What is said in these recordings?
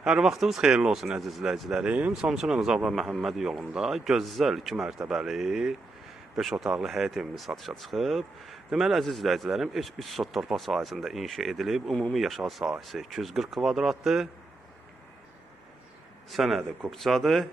Hər vaxtınız xeyirli olsun əziz izləyicilərim. Samsun Rızabla Məhəmməd yolunda gözəl 2 mərtəbəli 5 otaqlı həyət evimiz satışa çıxıb. Deməli əziz izləyicilərim, 3 sot torpaq sahəsində inşa edilib. Ümumi yaşayış sahəsi 240 kvadratdır. Sənədi kupçadır.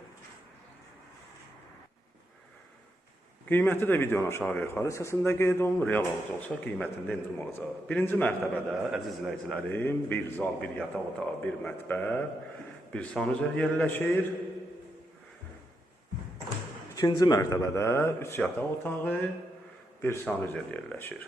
Qiyməti də videonun aşağı və yuxarı hissəsində qeyd olunur. Real alıcı olsa qiymətində endirim olacaq. Birinci mərtəbədə əziz izləyicilərim, bir zal, bir yataq otağı, bir mətbəx, bir sanuzel yerləşir. İkinci mərtəbədə 3 yataq otağı, bir sanuzel yerləşir.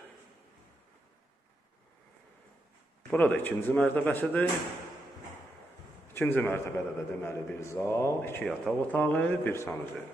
Burada ikinci mərtəbəsidir. İkinci mərtəbədə də deməli bir zal, 2 yataq otağı, bir sanuzel.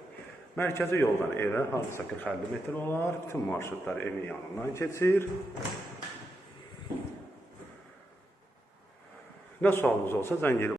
Mərkəzi yoldan evə hardasa 40-50 metr olar. Bütün marşrutlar evin yanından keçir. Nə sualınız olsa zəng edib